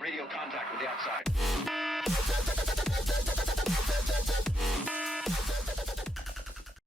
radio contact with the outside.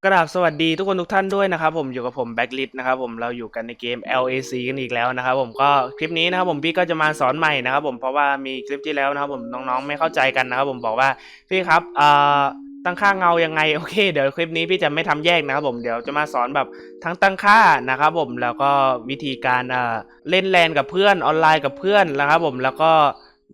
กราบสวัสดีทุกคนทุกท่านด้วยนะครับผมอยู่กับผมแบ็กลิ t นะครับผมเราอยู่กันในเกม LAC กันอีกแล้วนะครับผมก็คลิปนี้นะครับผมพี่ก็จะมาสอนใหม่นะครับผมเพราะว่ามีคลิปที่แล้วนะครับผมน้องๆไม่เข้าใจกันนะครับผมบอกว่าพี่ครับเอ่อ ตั้งค่าเงายังไงโอเคเดี๋ยวคลิปนี้พี่จะไม่ทำแยกนะครับผมเดี๋ยวจะมาสอนแบบทั้งตั้งค่านะครับผมแล้วก็วิธีการเอ่อเล่นแลนกับเพื่อนออนไลน์กับเพื่อนนะครับผมแล้วก็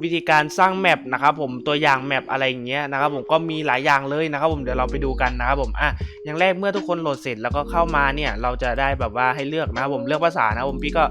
วิธีการสร้างแมปนะครับผมตัวอย่างแมปอะไรอย่างเงี้ยนะครับผมก็มีหลายอย่างเลยนะครับผมเดี๋ยวเราไปดูกันนะครับผมอะอย่างแรกเมื่อทุกคนโหลดเสร็จแล้วก็เข้ามาเนี่ยเราจะได้แบบว่าให้เลือกนะครับผมเลือกภาษานะครับผมพี่ก็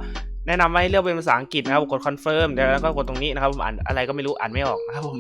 แนะนำว่าให้เลือกเป็นภาษาอังกฤษนะครับกดคอนเฟิร์มแล้วก็กดตรงนี้นะครับผมอ่านอะไรก็ไม่รู้อ่านไม่ออกนะครับผม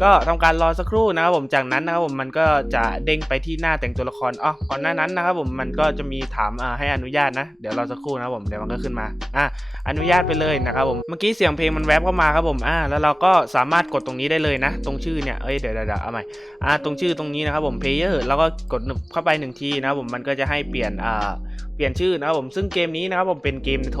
ก็ทำการรอสักครู่นะครับผมจากนั้นนะครับผมมันก็จะเด้งไปที่หน้าแต่งตัวละครอ๋อก่อนหน้านั้นนะครับผมมันก็จะมีถามให้อนุญาตนะ เดี๋ยวรอสักครู่นะครับผมเดี๋ยวมันก็ขึ้นมาอะอนุญาตไปเลยนะครับผมเมื่อกี้เสียงเพลงมันแวบเข้ามาครับผมอ่าแล้วเราก็สามารถกดตรงนี้ได้เลยนะ ตรงชื่อเนี่ยเอ้ยเดี๋ยวเดี๋ยวเดี๋ยวเอาใหม่อ่าตรงชื่อตรงนี้นะครับผม player แล้วก็กดเข้าไปหนึ่งทีนะครับผมมันก็จะให้เปลี่ยนอ่าเปลี่ยนชื่อนะครับผมซึ่งเกมนี้นะครับผมเป็นเกมในโท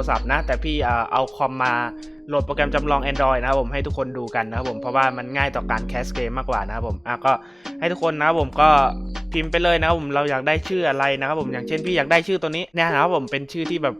รศัพท์นะ แต่พี่เอาคอมมาโหลดโปรแกรมจำลอง Android นะครับผมให้ทุกคนดูกันนะครับผมเพราะว่ามันง่ายต่อการแคสเกมมากกว่านะครับผมอะก็ให้ทุกคนนะครับผมก็พิมพ์ไปเลยนะครับผมเราอยากได้ชื่ออะไรนะครับผมอย่างเช่นพี่อยากได้ชื่อตัวนี้เนี่ยนะครับผมเป็นชื่อที่แบบ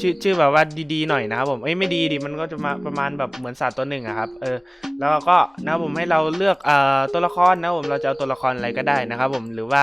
ชื่อชื่อแบบว่าดีๆหน่อยนะครับผมเอ้ยไม่ดีดิมันก็จะมาประมาณแบบเหมือนสัตว์ตัวหนึ่งอะครับเออแล้วก็นะครับผมให้เราเลือกเอ่อตัวละครนะครับผมเราจะเอาตัวละครอะไรก็ได้นะครับผมหรือว่า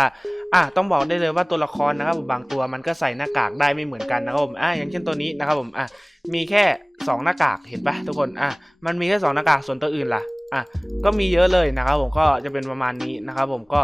อะต้องบอกได้เลยว่าตัวละครนะครับผมบางตัวมันก็ใส่หน้ากากได้ไม่เหมือนกันนะครับผมอะอย่างเช่นตัวนี้นะครับผมอะมีแค่สองหน้ากากเห็นปะทุกคนอะมันมีแค่สองหน้ากากส่วนตัวอื่นล่ะอะก็มีเยอะเลยนะครับผมก็จะเป็นประมาณนี้นะครับผมก็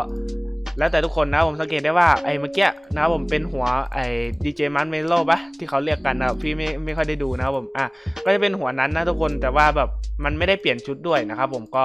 แล้วแต่ทุกคนนะผมสังเกตได้ว่าไอ้เมื่อกี้นะผมเป็นหัวไอ้ดีเจมันเมโลปะที่เขาเรียกกันนะพี่ไม่ไม่ค่อยได้ดูนะครับผมอะก็จะเป็นหัวนั้นนะทุกคนแต่ว่าแบบมันไม่ได้เปลี่ยนชุดด้วยนะครับผมก็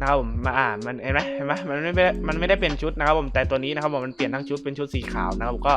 นะครับผมมาอ่ามันเห็นไหมเห็นไหมมันไม่ได้มันไม่ได้เป็นชุดนะครับผมแต่ตัวนี้นะครับผมมันเปลี่ยนทั้งชุดเป็นชุดสีขาวนะครับผมก็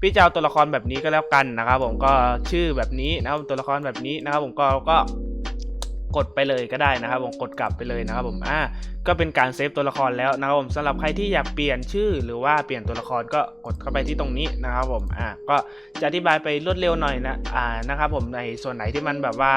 พี่จะเอาตัวละครแบบนี้ก็แล้วกันนะครับผมก็ชื่อแบบนี้นะครับตัวละครแบบนี้นะครับผมก็ก็ กดไปเลยก็ได้นะครับผมกดกลับไปเลยนะครับผมอ่าก็เป็นการเซฟตัวละครแล้วนะครับผมสำหรับใครที่อยากเปลี่ยนชื่อหรือว่าเปลี่ยนตัวละครก็กดเข้าไปที่ตรงนี้นะครับผมอ่าก็จะอธิบายไปรวดเร็วหน่อยนะอ่านะครับผมในส่วนไหนที่มันแบบว่า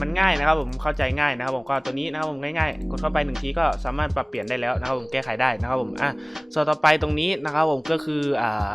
มันง่ายนะครับผมเข้าใจง่ายนะครับผมก็ตัวนี้นะครับผมง่ายๆ กดเข้าไปหนึ่งทีก็สามารถปรับเปลี่ยนได้แล้วนะครับผมแก้ไขได้นะครับผมอะส่วนต่อไปตรงนี้นะครับผมก็คืออ่า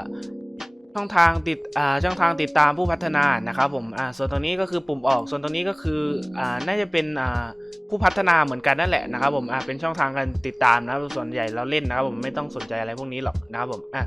ช่องทางติดอ่าช่องทางติดตามผู้พัฒนานะครับผมอ่าส่วนตรงนี้ก็คือปุ่มออก ส่วนตรงนี้ก็คืออ่าน่าจะเป็นอ่าผู้พัฒนาเหมือนกันนั่นแหละนะครับผมอ่าเป็นช่องทางการติดตามนะครับส่วนใหญ่เราเล่นนะครับผมไม่ต้องสนใจอะไรพวกนี้หรอกนะครับผมอะ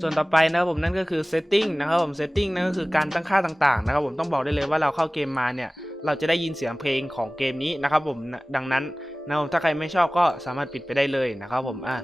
ส่วนต่อไปนะครับผมนั่นก็คือ setting นะครับผม setting นั่นก็คือการตั้งค่าต่างๆนะครับผมต้องบอกได้เลยว่าเราเข้าเกมมาเนี่ยเราจะได้ยินเสียงเพลงของเกมนี้นะครับผมดังนั้นนะครับผมถ้าใครไม่ชอบก็สามารถปิดไปได้เลยนะครับผมอะ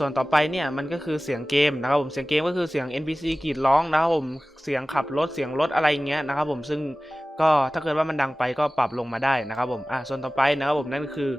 ส่วนต่อไปเนี่ยมันก็คือเสียงเกมนะครับผมเสียงเกมก็คือเสียง NPC กรีดร้องนะครับผมเสียงขับรถเสียงรถอะไรเงี้ยนะครับผมซึ่งก็ถ้าเกิดว่ามันดังไปก็ปรับลงมาได้นะครับผมอะส่วนต่อไปนะครับผมนั่นคือ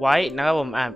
ไว้นะครับผมอะ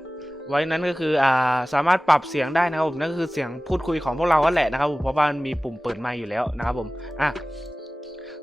ไว้นั้นก็คืออ่าสามารถปรับเสียงได้นะครับผมนั่นคือเสียงพูดคุยของพวกเราก็แหละนะครับผมเพราะว่ามันมีปุ่มเปิดไมค์อยู่แล้วนะครับผมอะ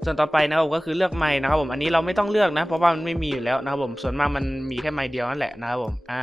ส่วนต่อไปนะครับผมก็คือเลือกไม้นะครับผมอันนี้เราไม่ต้องเลือกนะ เพราะว่ามันไม่มีอยู่แล้วนะครับผมส่วนมากมันมีแค่ไม้เดียวนั่นแหละนะครับผมอ่า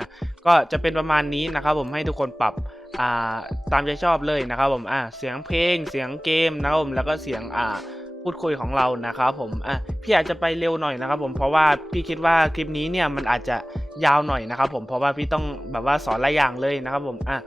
ก็จะเป็นประมาณนี้นะครับผมให้ทุกคนปรับอ่าตามใจชอบเลยนะครับผมอ่าเสียงเพลงเสียงเกมนะครับผมแล้วก็เสียงอ่าพูดคุยของเรานะครับผมอะพี่อาจจะไปเร็วหน่อยนะครับผมเพราะว่าพี่คิดว่าคลิปนี้เนี่ยมันอาจจะยาวหน่อยนะครับผมเพราะว่าพี่ต้องแบบว่าสอนหลายอย่างเลยนะครับผมอะ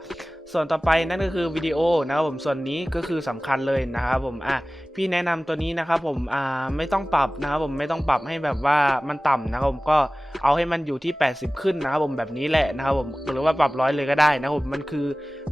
ส่วนต่อไปนั่นก็คือวิดีโอนะครับผมส่วนนี้ก็คือสำคัญเลยนะครับผมอะพี่แนะนำตัวนี้นะครับผมอ่าไม่ต้องปรับนะครับผมไม่ต้องปรับให้แบบว่ามันต่ำนะครับผมก็เอาให้มันอยู่ที่ 80 ขึ้นนะครับผมแบบนี้แหละนะครับผมหรือว่าปรับร้อยเลยก็ได้นะครับผมมันคือ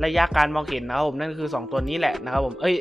ระยะการมองเห็นนะครับผมนั่นคือ 2 ตัวนี้แหละนะครับผมเอ้ย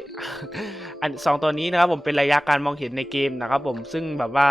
อันสองตัวนี้นะครับผมเป็นระยะการมองเห็นในเกมนะครับผมซึ่งแบบว่า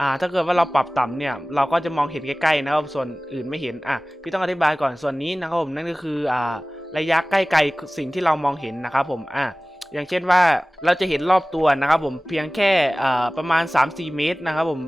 อ่าถ้าเกิดว่าเราปรับต่ำเนี่ยเราก็จะมองเห็นใกล้ๆนะครับส่วนอื่นไม่เห็นอะพี่ต้องอธิบายก่อนส่วนนี้นะครับผมนั่นก็คืออ่าระยะใกล้ๆสิ่งที่เรามองเห็นนะครับผมอะอย่างเช่นว่าเราจะเห็นรอบตัวนะครับผมเพียงแค่อ่าประมาณ 3-4 เมตรนะครับผม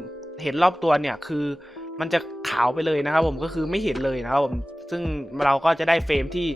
เห็นรอบตัวเนี่ยคือมันจะขาวไปเลยนะครับผมก็คือไม่เห็นเลยนะครับผม ซึ่งเราก็จะได้เฟรมที่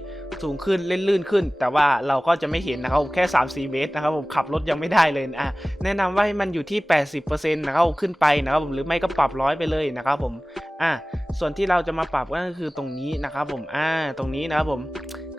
สูงขึ้นเล่นลื่นขึ้น แต่ว่าเราก็จะไม่เห็นนะครับผมแค่ 3-4 เมตรนะครับผมขับรถยังไม่ได้เลยอะแนะนำว่าให้มันอยู่ที่ 80%นะครับผมขึ้นไปนะครับผมหรือไม่ก็ปรับร้อยไปเลยนะครับผมอะส่วนที่เราจะมาปรับก็คือตรงนี้นะครับผมอ่าตรงนี้นะครับผม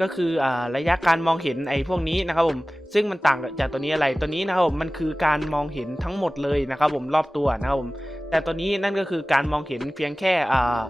ก็คืออระยะการมองเห็นไอ้พวกนี้นะครับผมซึ่งมันต่างจากตัวนี้อะไรตัวนี้นะครับผมมันคือการมองเห็นทั้งหมดเลยนะครับผมรอบตัวนะครับผมแต่ตัวนี้นั่นก็คือการมองเห็นเพียงแค่อ่า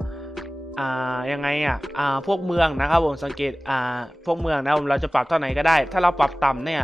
อ่ายังไงอะอ่าพวกเมืองนะครับผมสังเกตอ่าพวกเมืองนะผมเราจะปรับเท่าไหนก็ได้ ถ้าเราปรับต่ำเนี่ย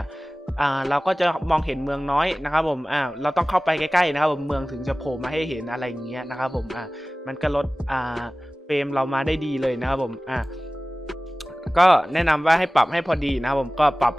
อ่าเราก็จะมองเห็นเมืองน้อยนะครับผมอ่าเราต้องเข้าไปใกล้ๆนะครับผมเมืองถึงจะโผล่มาให้เห็นอะไรอย่างเงี้ยนะครับผมอ่ามันก็ลดอ่าเฟรมเรามาได้ดีเลยนะครับผมอ่าก็แนะนำว่าให้ปรับให้พอดีนะครับผมก็ปรับ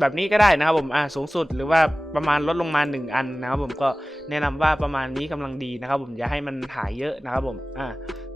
แบบนี้ก็ได้นะครับผมอ่าสูงสุดหรือว่าประมาณลดลงมา 1 อันนะครับผมก็แนะนำว่าประมาณนี้กำลังดีนะครับผมอย่าให้มันหายเยอะนะครับผมอ่า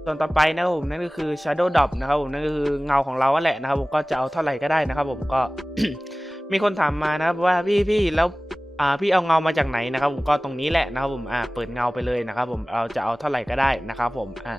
ส่วนต่อไปนะครับผมนั่นก็คือ shadow drop นะครับผมนั่นก็คือเงาของเราแหละนะครับผมก็จะเอาเท่าไหร่ก็ได้นะครับผมก็มีคนถามมานะครับว่าพี่พี่แล้วอ่าพี่เอาเงามาจากไหนนะครับ ผมก็ตรงนี้แหละนะครับผมอ่าเปิดเงาไปเลยนะครับ ผมเราจะเอาเท่าไหร่ก็ได้นะครับผมอ่า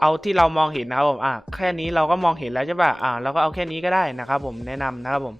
เอาที่เรามองเห็นนะครับผมอะแค่นี้เราก็มองเห็นแล้วใช่ป่ะอ่าเราก็เอาแค่นี้ก็ได้นะครับ ผมแนะนำนะครับผม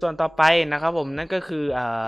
ส่วนต่อไปนะครับ ผมนั่นก็คืออ่า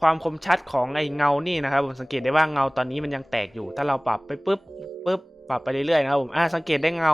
ความคมชัดของไอ้เงานี่นะครับผมสังเกตได้ว่าเงาตอนนี้มันยังแตกอยู่ ถ้าเราปรับไปปุ๊บปุ๊บปรับไปเรื่อยๆนะครับผมอ่าสังเกตได้เงา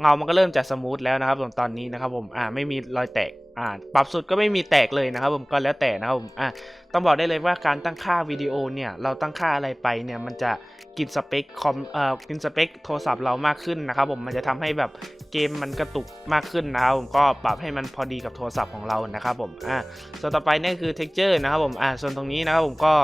เงามันก็เริ่มจะสมูทแล้วนะครับผมตอนนี้นะครับผมอ่าไม่มีรอยแตก อ่าปรับสุดก็ไม่มีแตกเลยนะครับผมก็แล้วแต่นะครับผมอ่าต้องบอกได้เลยว่าการตั้งค่าวิดีโอเนี่ยเราตั้งค่าอะไรไปเนี่ยมันจะกินสเปคคอมเอ่อกินสเปคโทรศัพท์เรามากขึ้นนะครับผมมันจะทำให้แบบเกมมันกระตุกมากขึ้นนะครับผมก็ปรับให้มันพอดีกับโทรศัพท์ของเรานะครับผมอ่าส่วนต่อไปนี่คือ texture นะครับผมอ่าส่วนตรงนี้นะครับผมก็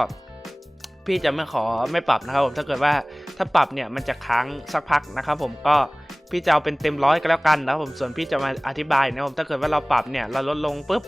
พี่จะไม่ขอไม่ปรับนะครับผมถ้าเกิดว่าถ้าปรับเนี่ยมันจะค้างสักพักนะครับผมก็ พี่จะเอาเป็นเต็มร้อยก็แล้วกันนะครับผมส่วนพี่จะมาอธิบายนะครับผมถ้าเกิดว่าเราปรับเนี่ยเราลดลงปุ๊บ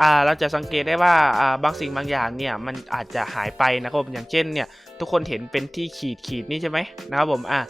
อ่าเราจะสังเกตได้ว่าบางสิ่งบางอย่างเนี่ยมันอาจจะหายไปนะครับผมอย่างเช่นเนี่ยทุกคนเห็นเป็นที่ขีดขีดนี่ใช่ไหมนะครับผมอ่า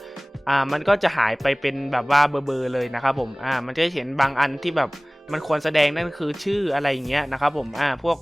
อ่ามันก็จะหายไปเป็นแบบว่าเบอร์ๆเลยนะครับผมอ่ามันจะเห็นบางอันที่แบบมันควรแสดงนั่นคือชื่ออะไรอย่างเงี้ยนะครับผมอ่าพวก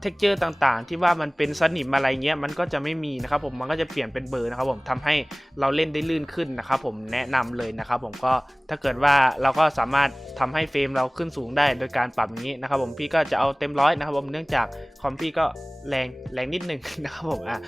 เท็กเจอร์ต่างๆ ที่ว่ามันเป็นสนิมอะไรเงี้ยมันก็จะไม่มีนะครับผมมันก็จะเปลี่ยนเป็นเบอร์นะครับผมทำให้เราเล่นได้ลื่นขึ้นนะครับผมแนะนำเลยนะครับผมก็ถ้าเกิดว่าเราก็สามารถทำให้เฟรมเราขึ้นสูงได้โดยการปรับอย่างนี้นะครับผมพี่ก็จะเอาเต็มร้อยนะครับผมเนื่องจากคอมพี่ก็แรงแรงนิดนึงนะครับผมอะ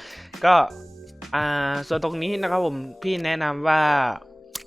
ก็อ่าส่วนตรงนี้นะครับผมพี่แนะนำว่า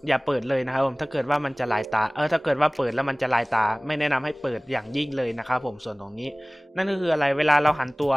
อย่าเปิดเลยนะครับผมถ้าเกิดว่ามันจะลายตาเออถ้าเกิดว่าเปิดแล้วมันจะลายตา ไม่แนะนำให้เปิดอย่างยิ่งเลยนะครับผมส่วนตรงนี้ นั่นก็คืออะไรเวลาเราหันตัว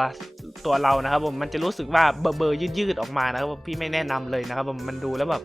ตัวเรานะครับผมมันจะรู้สึกว่าเบอร์เบอร์ยืดๆออกมานะครับผมพี่ไม่แนะนำเลยนะครับผมมันดูแล้วแบบ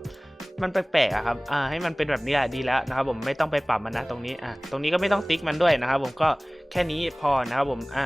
มันแปลกๆครับอ่าให้มันเป็นแบบนี้แหละดีแล้วนะครับผมไม่ต้องไปปรับมันนะตรงนี้อะตรงนี้ก็ไม่ต้องติ๊กมันด้วยนะครับผมก็แค่นี้พอนะครับผมอะ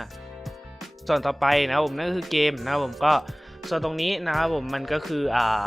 ส่วนต่อไปนะครับผมนั่นก็คือเกมนะครับผมก็ส่วนตรงนี้นะครับผมมันก็คืออ่า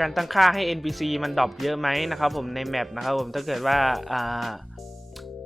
การตั้งค่าให้ NPC มันดรอปเยอะไหมนะครับผมในแมปนะครับผมถ้าเกิดว่าอ่า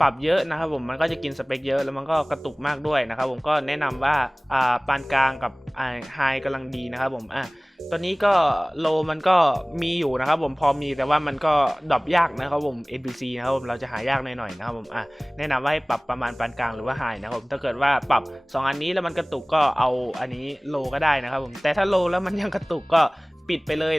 ปรับเยอะนะครับผมมันก็จะกินสเปคเยอะแล้วมันก็กระตุกมากด้วยนะครับผมก็แนะนำว่าอ่าปานกลางกับอ่าไฮกำลังดีนะครับผมอะตอนนี้ก็โลมันก็มีอยู่นะครับผมพอมีแต่ว่ามันก็ดรอปยากนะครับผม NPC นะครับผมเราจะหายากหน่อยๆนะครับผมอะแนะนำว่าให้ปรับประมาณปานกลางหรือว่าไฮนะครับผมถ้าเกิดว่าปรับ 2 อันนี้แล้วมันกระตุกก็เอาอันนี้โลก็ได้นะครับผมแต่ถ้าโลแล้วมันยังกระตุกก็ปิดไปเลย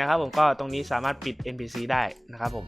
นะครับผมก็ตรงนี้สามารถปิด NPC ได้นะครับผม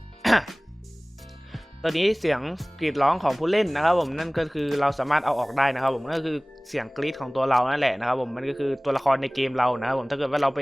ตัวนี้เสียงกรีดร้องของผู้เล่นนะครับผมนั่นก็คือเราสามารถเอาออกได้นะครับ ผมนั่นก็คือเสียงกรีดของตัวเรานั่นแหละนะครับผมมันก็คือตัวละครในเกมเรานะครับผมถ้าเกิดว่าเราไป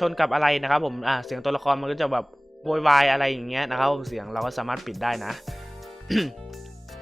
ชนกับอะไรนะครับ ผมอ่าเสียงตัวละครมันก็จะแบบโวยวายอะไรอย่างเงี้ยนะครับ ผมเสียงเราก็สามารถปิดได้นะ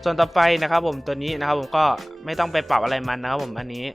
ส่วนต่อไปนะครับผมตัวนี้นะครับ ผมก็ไม่ต้องไปปรับอะไรมันนะครับ ผมอันนี้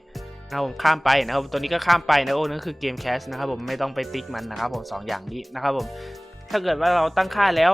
นะครับผมข้ามไปนะครับตัวนี้ก็ข้ามไปนะโอ้นั่นคือเกมแคสนะครับผมไม่ต้องไปติ๊กมันนะครับผมสองอย่างนี้นะครับผม ถ้าเกิดว่าเราตั้งค่าแล้ว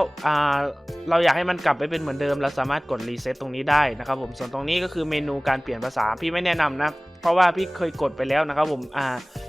เราอยากให้มันกลับไปเป็นเหมือนเดิม เราสามารถกดรีเซ็ตตรงนี้ได้นะครับผมส่วนตรงนี้ก็คือเมนูการเปลี่ยนภาษาพี่ไม่แนะนำนะเพราะว่าพี่เคยกดไปแล้วนะครับผมอ่า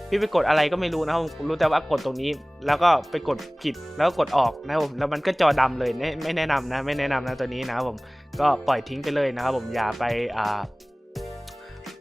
พี่ไปกดอะไรก็ไม่รู้นะครับผมรู้แต่ว่ากดตรงนี้ แล้วก็ไปกดผิดแล้วก็กดออกนะครับผมแล้วมันก็จอดำเลยไม่ไม่แนะนำนะ ไม่แนะนำนะตัวนี้นะครับผมก็ปล่อยทิ้งไปเลยนะครับผมอย่าไปอ่า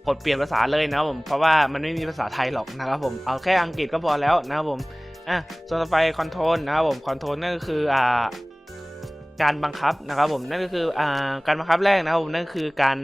กดเปลี่ยนภาษาเลยนะครับผมเพราะว่ามันไม่มีภาษาไทยหรอกนะครับผมเอาแค่อังกฤษก็พอแล้วนะครับผม อะส่วนต่อไปคอนโทรลนะครับผมคอนโทรลนั่นก็คืออ่าการบังคับนะครับผมนั่นก็คืออ่าการบังคับแรกนะครับผมนั่นคือการ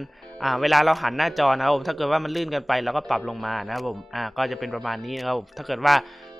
อ่าเวลาเราหันหน้าจอนะครับผมถ้าเกิดว่ามันลื่นกันไปเราก็ปรับลงมานะครับผมอ่าก็จะเป็นประมาณนี้นะครับผมถ้าเกิดว่า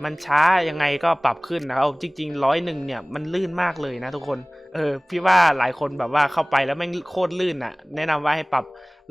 มันช้ายังไงก็ปรับขึ้นนะครับผมจริงๆร้อยหนึ่งเนี่ยมันลื่นมากเลยนะทุกคนเออพี่ว่าหลายคนแบบว่าเข้าไปแล้วแม่งโคตรลื่นอะ แนะนำว่าให้ปรับ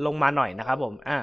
ลงมาหน่อยนะครับผมอ่า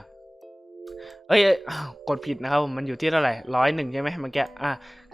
เอ้ยกดผิดนะครับผมมันอยู่ที่เท่าไหร่ร้อยหนึ่งใช่ไหมเมื่อกี้อะ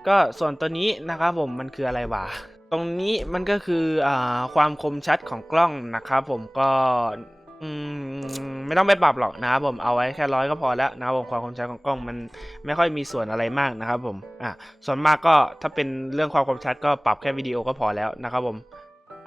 ก็ส่วนตัวนี้นะครับผมมันคืออะไรวะตรงนี้มันก็คืออความคมชัดของกล้องนะครับผมก็มไม่ต้องไปปรับหรอกนะครับผมเอาไว้แค่ร้อยก็พอแล้วนะครับผมความคมชัดของกล้องมันไม่ค่อยมีส่วนอะไรมากนะครับผมอะส่วนมากก็ถ้าเป็นเรื่องความคมชัดก็ปรับแค่วิดีโอก็พอแล้วนะครับผม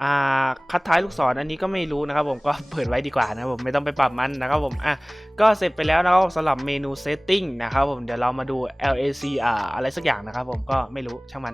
อ่าคัดท้ายลูกศรอันนี้ก็ไม่รู้นะครับผมก็เปิดไว้ดีกว่านะครับผมไม่ต้องไปปรับมันนะครับผมอะก็เสร็จไปแล้วนะครับสำหรับเมนู setting นะครับผมเดี๋ยวเรามาดู LAC อ่าอะไรสักอย่างนะครับผมก็ไม่รู้ช่างมัน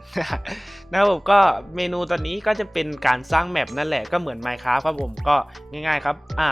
นะครับผมก็เมนูตอนนี้ก็จะเป็นการสร้างแมปนั่นแหละก็เหมือน Minecraft ครับผมก็ง่ายๆครับอ่า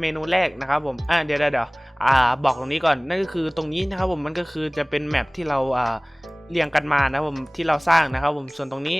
เมนูแรกนะครับผมอ่าเดี๋ยวเดี๋ยวเดี๋ยวอ่าบอกตรงนี้ก่อนนั่นก็คือตรงนี้นะครับผมมันก็คือจะเป็นแมปที่เราอ่าเรียงกันมานะครับผมที่เราสร้างนะครับผมส่วนตรงนี้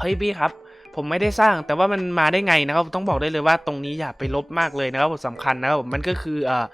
เฮ้ยพี่ครับ ผมไม่ได้สร้างแต่ว่ามันมาได้ไงนะครับต้องบอกได้เลยว่าตรงนี้อย่าไปลบมากเลยนะครับผมสำคัญนะครับผมมันก็คืออ่า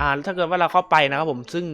อ่าถ้าเกิดว่าเราเข้าไปนะครับผมซึ่ง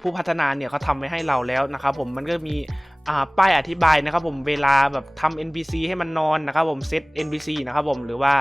ผู้พัฒนาเนี่ยเขาทำไว้ให้เราแล้วนะครับผมมันก็มีอ่าป้ายอธิบายนะครับผมเวลาแบบทำ NPC ให้มันนอนนะครับผมเซต NPC นะครับผมหรือว่า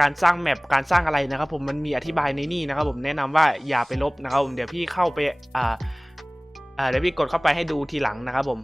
การสร้างแมปการสร้างอะไรนะครับผมมันมีอธิบายในนี่นะครับผมแนะนำว่าอย่าไปลบนะครับผมเดี๋ยวพี่เข้าไปอ่าอ่าเดี๋ยวพี่กดเข้าไปให้ดูทีหลังนะครับผม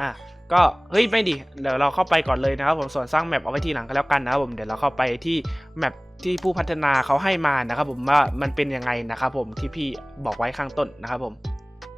อะ ก็เฮ้ยไม่ดิเดี๋ยวเราเข้าไปก่อนเลยนะครับผมส่วนสร้างแมปเอาไว้ทีหลังก็แล้วกันนะครับผมเดี๋ยวเราเข้าไปที่แมปที่ผู้พัฒนาเขาให้มานะครับผมว่ามันเป็นยังไงนะครับผมที่พี่บอกไว้ข้างต้นนะครับผม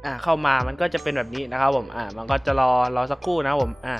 อ่าเข้ามามันก็จะเป็นแบบนี้นะครับผมอ่ามันก็จะรอรอสักครู่นะครับผมอ่า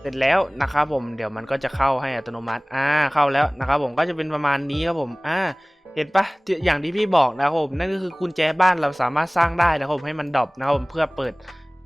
เสร็จแล้วนะครับผมเดี๋ยวมันก็จะเข้าให้อัตโนมัติอ่าเข้าแล้วนะครับผมก็จะเป็นประมาณนี้ครับผมอ่าเห็นปะอย่างที่พี่บอกนะครับผมนั่นก็คือกุญแจบ้านเราสามารถสร้างได้นะครับผมให้มันดรอปนะครับผมเพื่อเปิด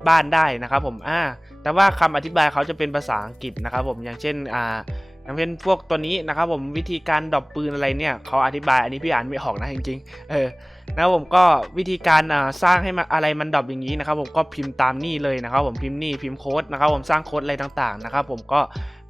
บ้านได้นะครับผมอ่า แต่ว่าคำอธิบายเขาจะเป็นภาษาอังกฤษนะครับผมอย่างเช่นอ่าอย่างเช่นพวกตัวนี้นะครับผมวิธีการดรอปปืนอะไรเนี่ยเขาอธิบายอันนี้พี่อ่านไม่ออกนะจริงๆเออนะครับผมก็วิธีการอ่าสร้างให้มันอะไรมันดรอปอย่างนี้นะครับผมก็พิมพ์ตามนี่เลยนะครับผมพิมพ์นี่พิมพ์โค้ดนะครับผมสร้างโค้ดอะไรต่างๆนะครับผมก็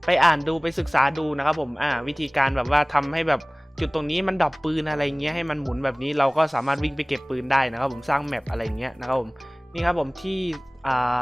ไปอ่านดูไปศึกษาดูนะครับผมอ่าวิธีการแบบว่าทำให้แบบจุดตรงนี้มันดรอปปืนอะไรเงี้ยให้มันหมุนแบบนี้เราก็สามารถวิ่งไปเก็บปืนได้นะครับผมสร้างแมปอะไรเงี้ยนะครับผมนี่ครับผมที่อ่า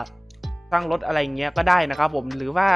สร้างรถอะไรเงี้ยก็ได้นะครับผมหรือว่า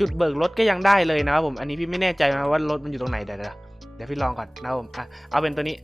จุดเบิกรถก็ยังได้เลยนะครับผมอันนี้พี่ไม่แน่ใจนะว่ารถมันอยู่ตรงไหนเดี๋ยวเดี๋ยวเดี๋ยวพี่ลองก่อนนะครับผมอะเอาเป็นตัวนี้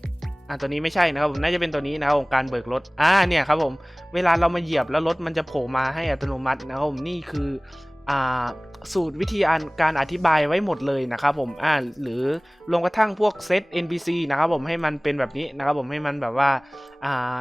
อะตัวนี้ไม่ใช่นะครับผมน่าจะเป็นตัวนี้นะครับผมการเบิกรถอ่าเนี่ยครับผมเวลาเรามาเหยียบแล้วรถมันจะโผล่มาให้อัตโนมัตินะครับผมนี่คืออ่าสูตรวิธีการอธิบายไว้หมดเลยนะครับผมอ่าหรือรวมกระทั่งพวกเซต NPC นะครับผมให้มันเป็นแบบนี้นะครับผมให้มันแบบว่าอ่า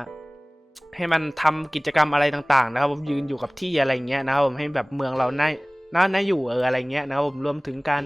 ให้มันทำกิจกรรมอะไรต่างๆ นะครับผมยืนอยู่กับที่อะไรเงี้ยนะครับผมให้แบบเมืองเราน่าน่าน่าอยู่เอออะไรเงี้ยนะครับผมรวมถึงการ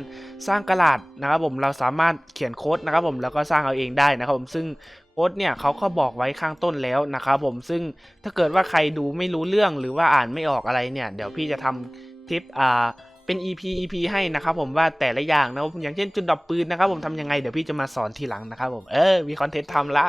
สร้างกระดาษนะครับผมเราสามารถเขียนโค้ดนะครับผมแล้วก็สร้างเอาเองได้นะครับผมซึ่งโค้ดเนี่ยเขาก็บอกไว้ข้างต้นแล้วนะครับผมซึ่งถ้าเกิดว่าใครดูไม่รู้เรื่องหรือว่าอ่านไม่ออกอะไรเนี่ย เดี๋ยวพี่จะทำคลิปอ่าเป็น EP EP ให้นะครับผมว่าแต่ละอย่างนะครับผมอย่างเช่นจุดดับปืนนะครับผมทำยังไงเดี๋ยวพี่จะมาสอนทีหลังนะครับผมเออมีคอนเทนต์ทำละ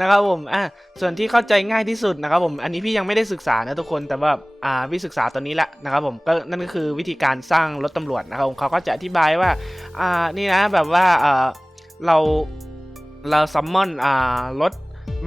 นะครับผมอะส่วนที่เข้าใจง่ายที่สุดนะครับผมอันนี้พี่ยังไม่ได้ศึกษานะทุกคนแต่ว่าอ่าพี่ศึกษาตัวนี้แหละนะครับผมก็นั่นก็คือวิธีการสร้างรถตำรวจนะครับผมเขาก็จะอธิบายว่าอ่านี่นะแบบว่าอ่าเราเราซัมมอนอ่ารถ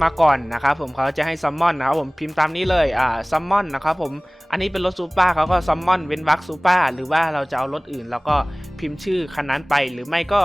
มาก่อนนะครับผมเขาจะให้ซัมมอนนะครับผมพิมพ์ตามนี้เลยอ่าซัมมอนนะครับผมอันนี้เป็นรถซูเปอร์เขาก็ซัมมอนเว้นวรรคซูเปอร์หรือว่าเราจะเอารถอื่น แล้วก็พิมพ์ชื่อคันนั้นไปหรือไม่ก็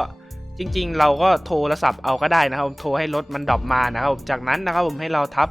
จริงๆ เราก็โทรศัพท์เอาก็ได้นะครับผมโทรให้รถมันดรอปมานะครับผมจากนั้นนะครับผมให้เราทับ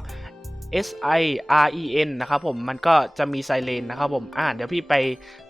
S I R E N นะครับผมมันก็จะมีไซเรนนะครับผมอ่าเดี๋ยวพี่ไป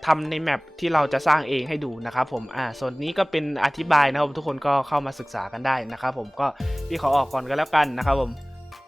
ทำในแมปที่เราจะสร้างเองให้ดูนะครับผมอ่าส่วนนี้ก็เป็นอธิบายนะครับ ทุกคนก็เข้ามาศึกษากันได้นะครับผมก็พี่ขอออกก่อนก็แล้วกันนะครับผม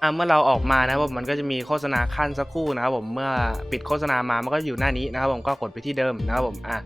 อ่าเมื่อเราออกมานะครับผมมันก็จะมีโฆษณาขั้นสักครู่นะครับผมเมื่อปิดโฆษณามามันก็อยู่หน้านี้นะครับผมก็กดไปที่เดิมนะครับผมอ่า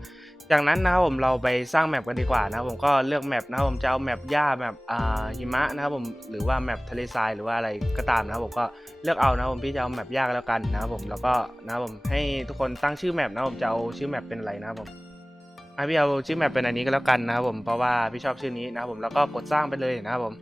จากนั้นนะครับผมเราไปสร้างแมปกันดีกว่านะครับผมก็เลือกแมปนะครับผมจะเอาแมปหญ้าแมปอ่าหิมะนะครับผมหรือว่าแมปทะเลทรายหรือว่าอะไรก็ตามนะครับผมก็เลือกเอานะครับผมพี่จะเอาแมปหญ้าแล้วกันนะครับผมแล้วก็นะครับผมให้ทุกคนตั้งชื่อแมปนะครับผมจะเอาชื่อแมปเป็นอะไรนะครับผมอะพี่เอาชื่อแมปเป็นอันนี้ก็แล้วกันนะครับผมเพราะว่าพี่ชอบชื่อนี้นะครับผมแล้วก็กดสร้างไปเลยนะครับผม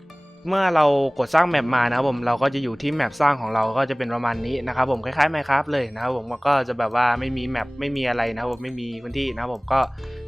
เมื่อเรากดสร้างแมปมานะครับผมเราก็จะอยู่ที่แมปสร้างของเราก็จะเป็นประมาณนี้นะครับผมคล้ายๆ Minecraft เลยนะครับผมมันก็จะแบบว่าไม่มีแมปไม่มีอะไรนะครับผมไม่มีพื้นที่นะครับผมก็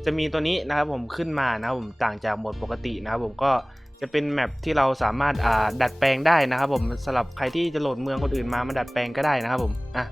จะมีตัวนี้นะครับผมขึ้นมานะครับผมต่างจากโหมดปกตินะครับผมก็จะเป็นแมปที่เราสามารถดัดแปลงได้นะครับผมสำหรับใครที่จะโหลดเมืองคนอื่นมามาดัดแปลงก็ได้นะครับผมอะ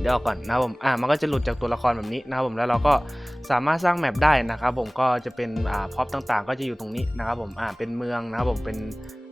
เดี๋ยวออกก่อนนะครับผมอ่ามันก็จะหลุดจากตัวละครแบบนี้นะครับผมแล้วเราก็สามารถสร้างแมปได้นะครับผมก็จะเป็นอ่าพ็อปต่างๆ ก็จะอยู่ตรงนี้นะครับผมอ่าเป็นเมืองนะครับผมเป็น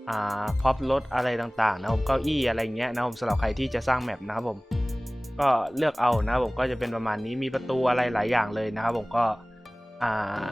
อ่าพ็อปรถอะไรต่างๆ นะครับผมเก้าอี้อะไรเงี้ยนะครับผมสำหรับใครที่จะสร้างแมปนะครับผมก็เลือกเอานะครับผมก็จะเป็นประมาณนี้มีประตูอะไรหลายอย่างเลยนะครับผมก็อ่า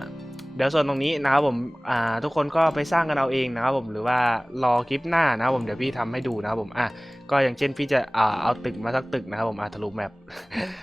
เดี๋ยวส่วนตรงนี้นะครับผมอ่าทุกคนก็ไปสร้างกันเอาเองนะครับผมหรือว่ารอคลิปหน้านะครับผมเดี๋ยวพี่ทำให้ดูนะครับผมอะ ก็อย่างเช่นพี่จะอ่าเอาตึกมาสักตึกนะครับผมอ่าทะลุแมป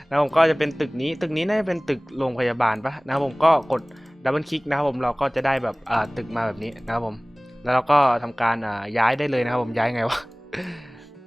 นะครับผมก็จะเป็นตึกนี้ตึกนี้น่าจะเป็นตึกโรงพยาบาลปะนะครับผมก็กดดับเบิลคลิกนะครับผมเราก็จะได้แบบอ่าตึกมาแบบนี้นะครับผม แล้วเราก็ทำการอ่าย้ายได้เลยนะครับผมย้ายไงวะ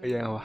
ย้ายไงวะ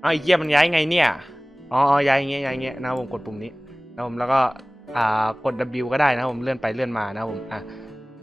เอาไอ้เหี้ยมันย้ายไงเนี่ยอ๋ออ๋อย้ายอย่างเงี้ยย้ายอย่างเงี้ยนะครับผมกดปุ่มนี้นะครับผมแล้วก็อ่ากด W ก็ได้นะครับผมเลื่อนไปเลื่อนมานะครับผมอะ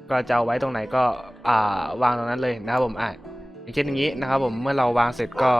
ก็จะเอาไว้ตรงไหนก็อ่าวางตรงนั้นเลยนะครับผมอะ อย่างเช่นอย่างนี้นะครับผมเมื่อเราวางเสร็จก็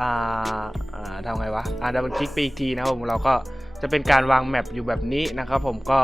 อ่าอ่าทำไงวะอ่าดับเบิลคลิกไปอีกทีนะครับผมเราก็จะเป็นการวางแมปอยู่แบบนี้นะครับผมก็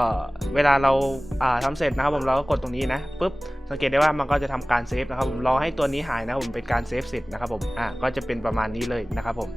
เวลาเราอ่าทำเสร็จนะครับผมเราก็กดตรงนี้นะปุ๊บสังเกตได้ว่ามันก็จะทำการเซฟนะครับผมรอให้ตัวนี้หายนะครับผมเป็นการเซฟเสร็จนะครับผมอ่าก็จะเป็นประมาณนี้เลยนะครับผม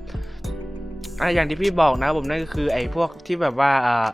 อ่าอย่างที่พี่บอกนะครับผมนั่นก็คือไอ้พวกที่แบบว่าอ่า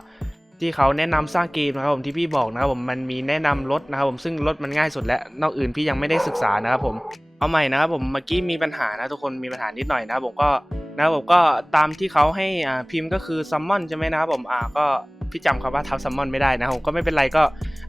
ที่เขาแนะนำสร้างเกมนะครับผมที่พี่บอกนะครับผมมันมีแนะนำรถนะครับผมซึ่งรถมันง่ายสุดแล้วนอกอื่นพี่ยังไม่ได้ศึกษานะครับผมเอาใหม่นะครับผมเมื่อกี้มีปัญหานะทุกคนมีปัญหานิดหน่อยนะครับผมก็นะครับผมก็ตามที่เขาให้อ่าพิมพ์ก็คือซัมมอนใช่ไหมนะครับผมอ่าก็พี่จำคำว่าทับซัมมอนไม่ได้นะครับผมก็ไม่เป็นไรก็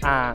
อ่า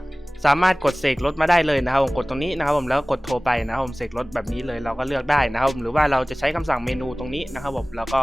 สามารถกดเสกรถมาได้เลยนะครับผมกดตรงนี้นะครับผมแล้วกดโทรไปนะครับผมเสกรถแบบนี้เลยเราก็เลือกได้นะครับผมหรือว่าเราจะใช้คำสั่งเมนูตรงนี้นะครับผมแล้วก็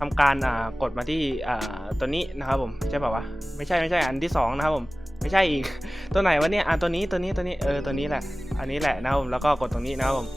ทำการกดมาที่ตัวนี้นะครับผมใช่ป่าวะไม่ใช่ไม่ใช่อันที่สองนะครับผมไม่ใช่อีกตัวไหนวะเนี่ยอ่าตัวนี้ตัวนี้ตัวนี้เออตัวนี้แหละ อันนี้แหละนะครับผมแล้วก็กดตรงนี้นะครับผม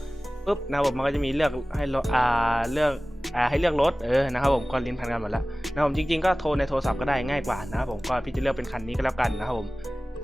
ปุ๊บนะครับผมมันก็จะมีเลือกให้รถอ่าเลือกอ่าให้เลือกรถเออนะครับผมก็ลิ้นพันกันหมดแล้วนะครับผมจริงๆก็โทรในโทรศัพท์ก็ได้ง่ายกว่านะครับผมก็พี่จะเลือกเป็นคันนี้ก็แล้วกันนะครับผม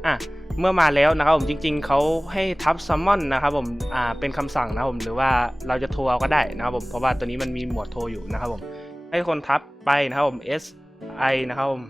อะเมื่อมาแล้วนะครับผมจริง ๆเขาให้ทับซัมมอนนะครับผมอ่าเป็นคำสั่งนะครับผมหรือว่าเราจะโทรเอาก็ได้นะครับผมเพราะว่าตัวนี้มันมีหมดโทรอยู่นะครับผม ให้คนทับไปนะครับผม S I นะครับผม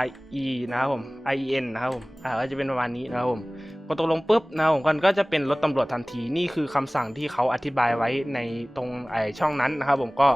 R E นะครับผม I E N นะครับผม อ่าก็จะเป็นประมาณนี้นะครับผมพอตกลงปุ๊บนะครับผมันก็จะเป็นรถตำรวจทันทีนี่คือคำสั่งที่เขาอธิบายไว้ในตรงไอช่องนั้นนะครับผมก็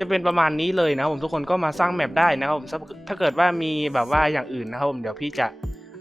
จะเป็นประมาณนี้เลยนะครับผมทุกคนก็มาสร้างแมปได้นะครับผมถ้าเกิดว่ามีแบบว่าอย่างอื่นนะครับผมเดี๋ยวพี่จะ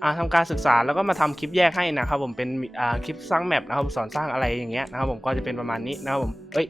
อ่าทำการศึกษาแล้วก็มาทำคลิปแยกให้นะครับผมเป็นคลิปสร้างแมปนะครับผมสอนสร้างอะไรอย่างเงี้ยนะครับผมก็จะเป็นประมาณนี้นะครับผมเอ้ย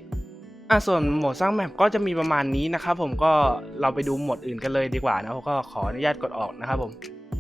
อ่าส่วนโหมดสร้างแมปก็จะมีประมาณนี้นะครับผมก็เราไปดูโหมดอื่นกันเลยดีกว่านะครับก็ขออนุญาตกดออกนะครับผม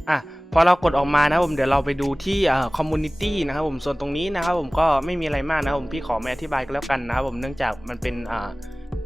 อะพอเรากดออกมานะครับผมเดี๋ยวเราไปดูที่คอมมูนิตี้นะครับผมส่วนตรงนี้นะครับผมก็ไม่มีอะไรมากนะครับผมพี่ขอไม่อธิบายก็แล้วกันนะครับผมเนื่องจากมันเป็นอ่า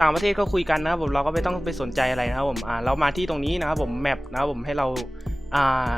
ต่างประเทศก็คุยกันนะครับผมเราก็ไม่ต้องไปสนใจอะไรนะครับผมอ่าเรามาที่ตรงนี้นะครับผมแมปนะครับผมให้เราอ่า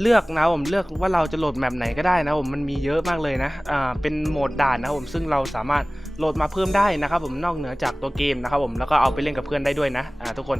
เลือกนะผมเลือกว่าเราจะโหลดแมปไหนก็ได้นะผมมันมีเยอะมากเลยนะอ่าเป็นโหมดด่านนะผมซึ่งเราสามารถโหลดมาเพิ่มได้นะครับผมนอกเหนือจากตัวเกมนะครับผมแล้วก็เอาไปเล่นกับเพื่อนได้ด้วยนะอ่าทุกคน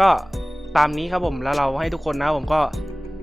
ก็ตามนี้ครับผมแล้วเราให้ทุกคนนะผมก็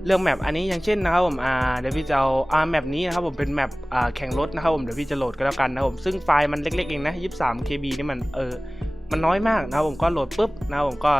เรื่องแมปอันนี้อย่างเช่นนะครับผมอ่าเดี๋ยวพี่จะเอาอ่าแมปนี้นะครับผมเป็นแมปอ่าแข่งรถนะครับผมเดี๋ยวพี่จะโหลดก็แล้วกันนะครับผมซึ่งไฟล์มันเล็กๆเองนะ 23 KB นี่มันเออมันน้อยมากนะครับผมก็โหลดปุ๊บนะครับผมก็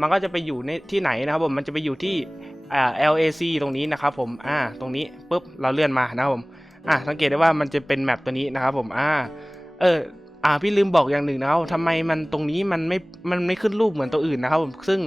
มันก็จะไปอยู่ในที่ไหนนะครับผมมันจะไปอยู่ที่ อ่า LAC ตรงนี้นะครับผมอ่าตรงนี้ปุ๊บเราเลื่อนมานะครับผมอ่าสังเกตได้ว่ามันจะเป็นแมปตัวนี้นะครับผมอ่าเอออ่าพี่ลืมบอกอย่างหนึ่งนะครับทำไมมันตรงนี้มันไม่มันไม่ขึ้นรูปเหมือนตัวอื่นนะครับผมซึ่ง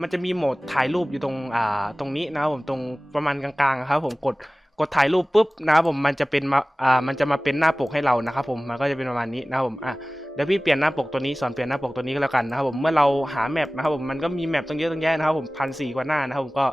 มันจะมีโหมดถ่ายรูปอยู่ตรงอ่าตรงนี้นะครับผมตรงประมาณกลางๆครับผมกด กดถ่ายรูปปุ๊บนะครับผมมันจะเป็นมาอ่ามันจะมาเป็นหน้าปกให้เรานะครับผมมันก็จะเป็นประมาณนี้นะครับผมอะเดี๋ยวพี่เปลี่ยนหน้าปกตัวนี้สอนเปลี่ยนหน้าปกตัวนี้ก็แล้วกันนะครับผมเมื่อเราหาแมปนะครับผมมันก็มีแมปตั้งเยอะตั้งแยะนะครับผมพันสี่กว่าหน้านะครับผมก็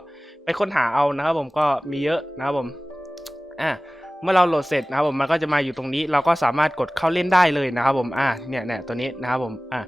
ไปค้นหาเอานะครับผมก็มีเยอะนะครับผมอะเมื่อเราโหลดเสร็จนะครับผมมันก็จะมาอยู่ตรงนี้ เราก็สามารถกดเข้าเล่นได้เลยนะครับผมอะเนี่ยเนี่ยตัวนี้นะครับผมอะ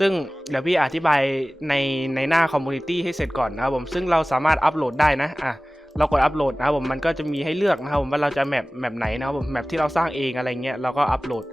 ซึ่งเดี๋ยวพี่อธิบายในในหน้าคอมมูนิตี้ให้เสร็จก่อนนะครับผมซึ่งเราสามารถอัปโหลดได้นะอะ เรากดอัปโหลดนะครับผมมันก็จะมีให้เลือกนะครับผมว่าเราจะแมปแมปไหนนะครับผมแมปที่เราสร้างเองอะไรเงี้ยเราก็อัปโหลด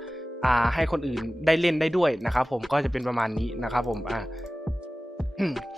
อ่าให้คนอื่นได้เล่นได้ด้วยนะครับผมก็จะเป็นประมาณนี้นะครับผมอะ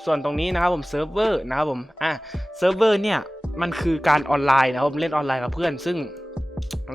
ส่วนตรงนี้นะครับผมเซิร์ฟเวอร์นะครับผมอะเซิร์ฟเวอร์เนี่ยมันคือการออนไลน์นะครับผมเล่นออนไลน์กับเพื่อน ซึ่ง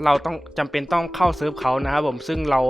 เราต้องจำเป็นต้องเข้าเซิร์ฟเขานะครับผมซึ่งเรา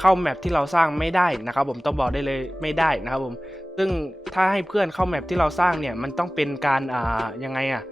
เข้าแมปที่เราสร้างไม่ได้นะครับผมต้องบอกได้เลยไม่ได้นะครับผมซึ่งถ้าให้เพื่อนเข้าแมปที่เราสร้างเนี่ยมันต้องเป็นการอ่ายังไงอะ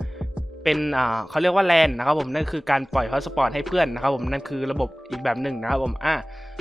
เป็นอ่าเขาเรียกว่าแลนนะครับผมนั่นคือการปล่อยพาสปอร์ตให้เพื่อนนะครับผมนั่นคือระบบอีกแบบหนึ่งนะครับผมอ่า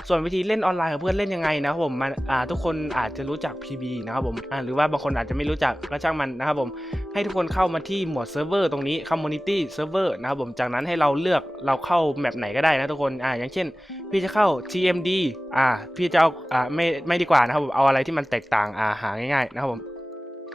ส่วนวิธีเล่นออนไลน์กับเพื่อนเล่นยังไงนะครับผมมันอ่าทุกคนอาจจะรู้จัก PB นะครับผมอ่าหรือว่าบางคนอาจจะไม่รู้จักก็ช่างมันนะครับผมให้ทุกคนเข้ามาที่หมวดเซิร์ฟเวอร์ตรงนี้ Community Server นะครับผมจากนั้นให้เราเลือกเราเข้าแมปไหนก็ได้นะทุกคนอ่าอย่างเช่น พี่จะเข้า TMD อ่าพี่จะเอาอ่าไม่ไม่ดีกว่านะครับผมเอาอะไรที่มันแตกต่างอ่าหาง่ายๆนะครับผม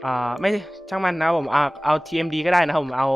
อ่าไม่ช่างมันนะผมเอาเอา TMD ก็ได้นะครับผมเอา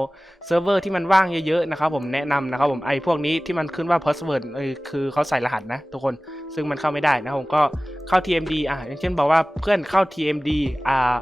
เซิร์ฟเวอร์ที่มันว่างเยอะๆนะครับผมแนะนำนะครับผมไอ้พวกนี้ที่มันขึ้นว่า password เออคือเขาใส่รหัสนะทุกคนซึ่งมันเข้าไม่ได้นะครับผมก็เข้า TMD อะอย่างเช่นบอกว่าเพื่อนเข้า TMD อ่า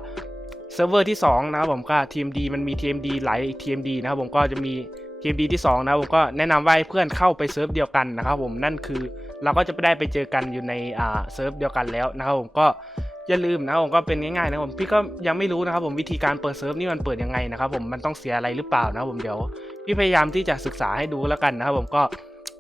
เซิร์ฟเวอร์ที่สองนะครับผมก็ TMD มันมี TMD หลาย TMD นะครับผมก็จะมี TMD ที่สองนะผมก็แนะนำว่าให้เพื่อนเข้าไปเซิร์ฟเดียวกันนะครับผมนั่นคือเราก็จะไปได้ไปเจอกันอยู่ในอ่าเซิร์ฟเดียวกันแล้วนะครับผมก็ อย่าลืมนะครับผมก็เป็นง่ายๆนะผมพี่ก็ยังไม่รู้นะครับผมวิธีการเปิดเซิร์ฟนี่มันเปิดยังไงนะครับผมมันต้องเสียอะไรหรือเปล่านะผมเดี๋ยวพี่พยายามที่จะศึกษาให้ดูแล้วกันนะครับผมก็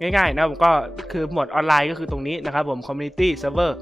ง่ายๆนะผมก็คือหมวดออนไลน์ก็คือตรงนี้นะครับผม community server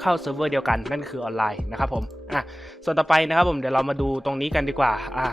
เข้าเซิร์ฟเวอร์เดียวกันนั่นคือออนไลน์นะครับผมอะส่วนต่อไปนะครับผมเดี๋ยวเรามาดูตรงนี้กันดีกว่าอะ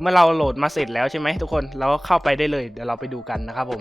เมื่อเราโหลดมาเสร็จแล้วใช่ไหมทุกคนเราก็เข้าไปได้เลยเดี๋ยวเราไปดูกันนะครับผม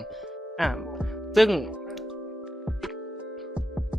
อะซึ่ง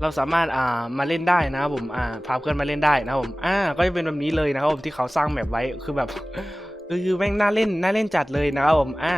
เราสามารถอ่ามาเล่นได้นะครับผมอ่าพาเพื่อนมาเล่นได้นะครับผมอ่าก็จะเป็นแบบนี้เลยนะครับผมที่เขาสร้างแมปไว้คือแบบคือแม่งน่าเล่นน่าเล่นจัดเลยนะครับผมอ่า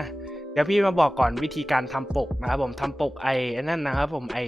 เดี๋ยวพี่มาบอกก่อนวิธีการทำปกนะครับผมทำปกไอ้นั่นนะครับผมไอ้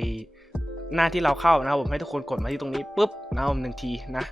หน้าที่เราเข้านะครับผมให้ทุกคนกดมาที่ตรงนี้ปุ๊บนะครับผมหนึ่งทีนะ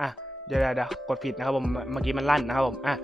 อะเดี๋ยวเดี๋ยวเดี๋ยวกดผิดนะครับผมเมื่อกี้มันลั่นนะครับผมอะ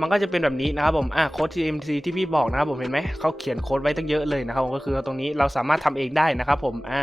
มันก็จะเป็นแบบนี้นะครับผมอะโค้ด TMC ที่พี่บอกนะครับผมเห็นไหมเขาเขียนโค้ดไว้ตั้งเยอะเลยนะครับผมก็คือตรงนี้เราสามารถทำเองได้นะครับผมอ่า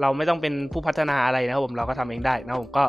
เราไม่ต้องเป็นผู้พัฒนาอะไรนะครับผมเราก็ทำเองได้นะผมก็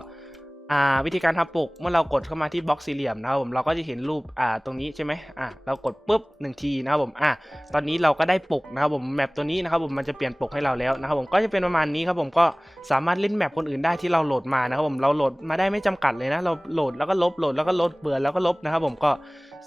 วิธีการทำปกเมื่อเรากดเข้ามาที่บล็อกสี่เหลี่ยมนะครับผมเราก็จะเห็นรูปอ่าตรงนี้ใช่ไหมอ่าเรากดปุ๊บหนึ่งทีนะครับผมอ่าตอนนี้เราก็ได้ปกนะครับผมแมปตัวนี้นะครับผมมันจะเปลี่ยนปกให้เราแล้วนะครับผมก็จะเป็นประมาณนี้ครับผมก็สามารถเล่นแมปคนอื่นได้ที่เราโหลดมานะครับผมเราโหลดมาได้ไม่จำกัดเลยนะเราโหลดแล้วก็ลบโหลดแล้วก็ลบเบื่อแล้วก็ลบนะครับผมก็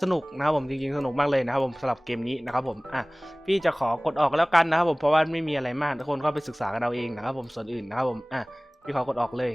สนุกนะครับผมจริงๆสนุกมากเลยนะครับผมสำหรับเกมนี้นะครับผมอะพี่จะขอกดออกแล้วกันนะครับผมเพราะว่าไม่มีอะไรมากทุกคนก็ไปศึกษากันเอาเองนะครับผมส่วนอื่นนะครับผมอะพี่ขอกดออกเลย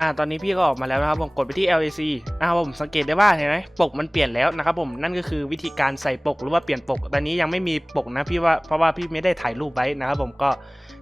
อะตอนนี้พี่ก็ออกมาแล้วนะครับผมกดไปที่ LAC นะครับผมสังเกตได้ว่าเห็นไหมปกมันเปลี่ยนแล้วนะครับผมนั่นก็คือวิธีการใส่ปกหรือว่าเปลี่ยนปก ตอนนี้ยังไม่มีปกนะพี่ว่าเพราะว่าพี่ไม่ได้ถ่ายรูปไว้นะครับผมก็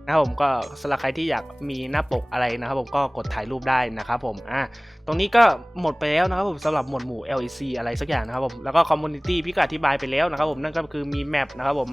นะครับผมก็สำหรับใครที่อยากมีหน้าปกอะไรนะครับผมก็กดถ่ายรูปได้นะครับผมอะตรงนี้ก็หมดไปแล้วนะครับผมสำหรับหมวดหมู่ LEC อะไรสักอย่างนะครับผมแล้วก็ Community พี่ก็อธิบายไปแล้วนะครับผมนั่นก็คือมีแมปนะครับผม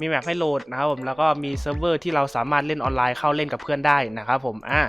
มีแมปให้โหลดนะครับผมแล้วก็มีเซิร์ฟเวอร์ที่เราสามารถเล่นออนไลน์เข้าเล่นกับเพื่อนได้นะครับผมอ่า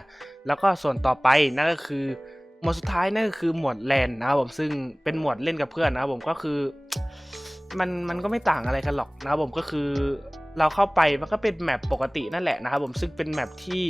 แล้วก็ส่วนต่อไปนั่นก็คือหมวดสุดท้ายนั่นก็คือหมวดแลนนะครับผมซึ่งเป็นหมวดเล่นกับเพื่อนนะครับผมก็คือมันมันก็ไม่ต่างอะไรกันหรอกนะครับผมก็คือ เราเข้าไปมันก็เป็นแมปปกตินั่นแหละนะครับผมซึ่งเป็นแมปที่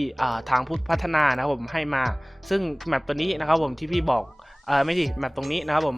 ทางผู้พัฒนานะครับผมให้มา ซึ่งแมปตัวนี้นะครับผมที่พี่บอกอไม่ใช่แมปตรงนี้นะครับผม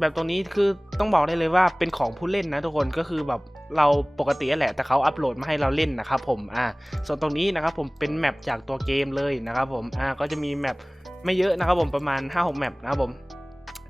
แบบตรงนี้คือต้องบอกได้เลยว่าเป็นของผู้เล่นนะทุกคนก็คือแบบเราปกตินั่นแหละ แต่เขาอัปโหลดมาให้เราเล่นนะครับผมอ่าส่วนตรงนี้นะครับผมเป็นแมปจากตัวเกมเลยนะครับผมอ่าก็จะมีแมปไม่เยอะนะครับผมประมาณ 5-6 แมปนะครับผม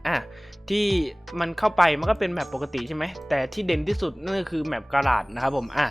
อ่า ที่มันเข้าไปมันก็เป็นแมปปกติใช่ไหมแต่ที่เด่นที่สุดนั่นก็คือแมปกาลาดนะครับผมอะ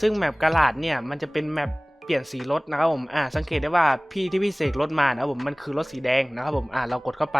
ซึ่งแมปกาลาดเนี่ยมันจะเป็นแมปเปลี่ยนสีรถนะครับผมอะสังเกตได้ว่าพี่ที่พี่เสกรถมานะครับผมมันคือรถสีแดงนะครับผมอะเรากดเข้าไป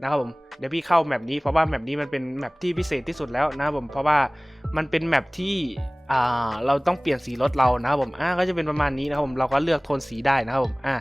นะครับผมเดี๋ยวพี่เข้าแมปนี้เพราะว่าแมปนี้มันเป็นแมปที่พิเศษที่สุดแล้วนะครับผมเพราะว่ามันเป็นแมปที่อ่าเราต้องเปลี่ยนสีรถเรานะครับผมอะก็จะเป็นประมาณนี้นะครับผมเราก็เลือกโทนสีได้นะครับผมอะ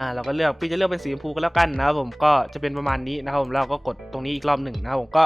อ่าเราก็เลือกพี่จะเลือกเป็นสีชมพูก็แล้วกันนะครับผมก็จะเป็นประมาณนี้นะครับผมเราก็กดตรงนี้อีกรอบหนึ่งนะครับผมก็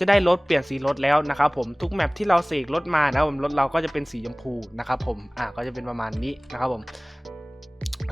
จะได้รถเปลี่ยนสีรถแล้วนะครับผมทุกแมปที่เราเสกรถมานะครับผมรถเราก็จะเป็นสีชมพูนะครับผมอ่าก็จะเป็นประมาณนี้นะครับผม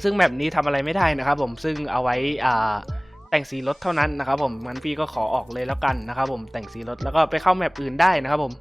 ซึ่งแมปนี้ทำอะไรไม่ได้นะครับผมซึ่งเอาไว้อ่าแต่งสีรถเท่านั้นนะครับผมงั้นพี่ก็ขอออกเลยแล้วกันนะครับผมแต่งสีรถแล้วก็ไปเข้าแมปอื่นได้นะครับผม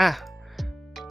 อะ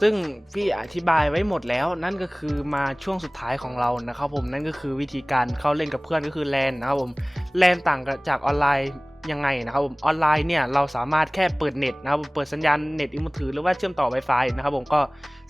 ซึ่งพี่อธิบายไว้หมดแล้วนั่นก็คือมาช่วงสุดท้ายของเรานะครับผมนั่นก็คือวิธีการเข้าเล่นกับเพื่อนก็คือแลนนะครับผมแลนต่างจากออนไลน์ยังไงนะครับผมออนไลน์เนี่ยเราสามารถแค่เปิดเน็ตนะครับผมเปิดสัญญาณเน็ตอินมือถือหรือว่าเชื่อมต่อ Wi-Fi นะครับผมก็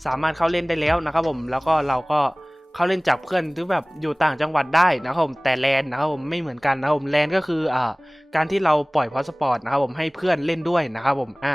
สามารถเข้าเล่นได้แล้วนะครับผมแล้วก็เราก็เข้าเล่นจากเพื่อนที่แบบอยู่ต่างจังหวัดได้นะครับผมแต่แลนนะครับผมไม่เหมือนกันนะครับผมแลนก็คืออ่าการที่เราปล่อยพาสปอร์ตนะครับผมให้เพื่อนเล่นด้วยนะครับผมอ่า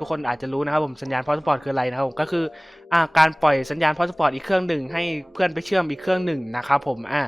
ทุกคนอาจจะรู้นะครับผมสัญญาณพาสปอร์ตคืออะไรนะครับผมก็คืออ่าการปล่อยสัญญาณพาสปอร์ตอีกเครื่องหนึ่งให้เพื่อนไปเชื่อมอีกเครื่องหนึ่งนะครับผมอ่า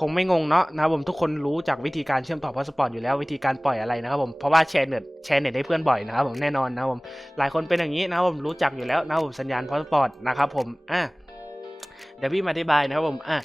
คงไม่งงเนาะนะครับผมทุกคนรู้จากวิธีการเชื่อมต่อพาสปอร์ตอยู่แล้ววิธีการปล่อยอะไรนะครับผมเพราะว่าแชร์เน็ตแชร์เน็ตให้เพื่อนบ่อยนะครับผมแน่นอนนะครับผมหลายคนเป็นอย่างนี้นะครับผมรู้จักอยู่แล้วนะครับผมสัญญาณพาสปอร์ตนะครับผมอะเดี๋ยวพี่มาอธิบายนะครับผมอะ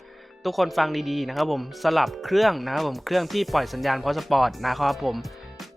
ทุกคนฟังดีๆนะครับผมสลับเครื่องนะครับผมเครื่องที่ปล่อยสัญญาณพาสปอร์ตนะครับผม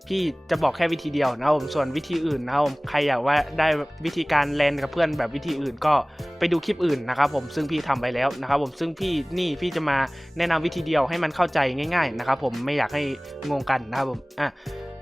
พี่จะบอกแค่วิธีเดียวนะครับผมส่วนวิธีอื่นนะครับผมใครอยากว่าได้วิธีการแลนกับเพื่อนแบบวิธีอื่นก็ไปดูคลิปอื่นนะครับผมซึ่งพี่ทำไปแล้วนะครับผมซึ่งพี่นี่พี่จะมาแนะนำวิธีเดียวให้มันเข้าใจง่ายๆนะครับผมไม่อยากให้งงกันนะครับผมอะ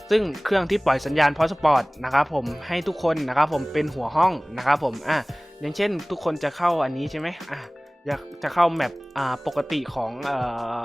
ซึ่งเครื่องที่ปล่อยสัญญาณพอสปอร์ตนะครับผมให้ทุกคนนะครับผมเป็นหัวห้องนะครับผมอะอย่างเช่นทุกคนจะเข้าอันนี้ใช่ไหมอะ อยากจะเข้าแมปอ่าปกติของเอ่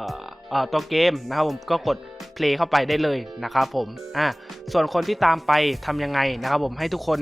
อเอ่อตัวเกมนะครับผมก็กด play เข้าไปได้เลยนะครับผมอ่าส่วนคนที่ตามไปทำยังไงนะครับผมให้ทุกคน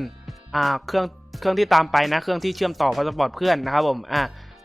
อ่าเครื่องเครื่องที่ตามไปนะ เครื่องที่เชื่อมต่อพาสปอร์ตเพื่อนนะครับผมอ่า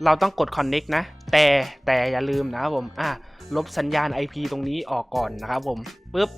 เราต้องกด connect นะ แต่แต่อย่าลืมนะครับผมอ่าลบสัญญาณ IP ตรงนี้ออกก่อนนะครับผมปึ๊บ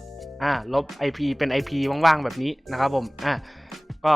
อ่าลบ IP เป็น IP ว่างๆแบบนี้นะครับผมอ่าก็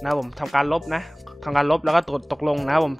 นะครับผมทำการลบนะทำการลบแล้วก็ตกตกลงนะครับผม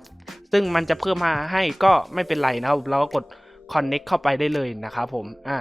ซึ่งมันจะเพิ่มมาให้ก็ไม่เป็นไรนะครับเราก็กด connect เข้าไปได้เลยนะครับผมอ่า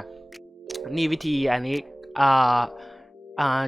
นี่วิธีอันนี้อ่าอ่า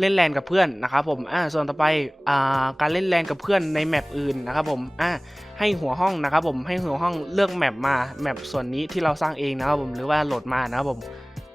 เล่นแลนกับเพื่อนนะครับผม อ่า ส่วนต่อไป อ่า การเล่นแลนกับเพื่อนในแมปอื่นนะครับผม อ่า ให้หัวห้องนะครับผม ให้หัวห้องเลือกแมปมา แมปส่วนนี้ที่เราสร้างเองนะครับผม หรือว่าโหลดมานะครับผม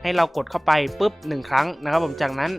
ให้เรากดเข้าไปปุ๊บหนึ่งครั้งนะครับผม จากนั้น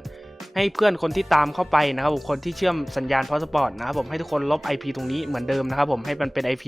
ให้เพื่อนคนที่ตามเข้าไปนะครับผมคนที่เชื่อมสัญญาณพาสปอร์ตนะครับผมให้ทุกคนลบ IP ตรงนี้เหมือนเดิมนะครับผมให้มันเป็น IP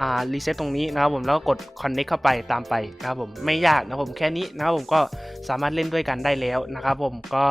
อ่ารีเซ็ตตรงนี้นะครับผมแล้วก็กด connect เข้าไปตามไปนะครับผมไม่ยากนะครับผมแค่นี้นะครับผมก็สามารถเล่นด้วยกันได้แล้วนะครับผมก็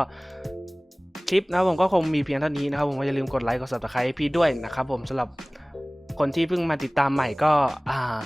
คลิปนะครับผมก็คงมีเพียงเท่านี้นะครับผมอย่าลืมกดไลค์กด subscribe พี่ด้วยนะครับผมสำหรับคนที่เพิ่งมาติดตามใหม่ก็อ่า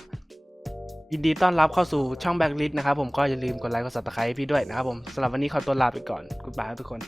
ยินดีต้อนรับเข้าสู่ช่องแบ็กลิสนะครับผมก็อย่าลืมกดไลค์กด subscribe พี่ด้วยนะครับผมสำหรับวันนี้ขอตัวลาไปก่อนกุ๊ดบายทุกคน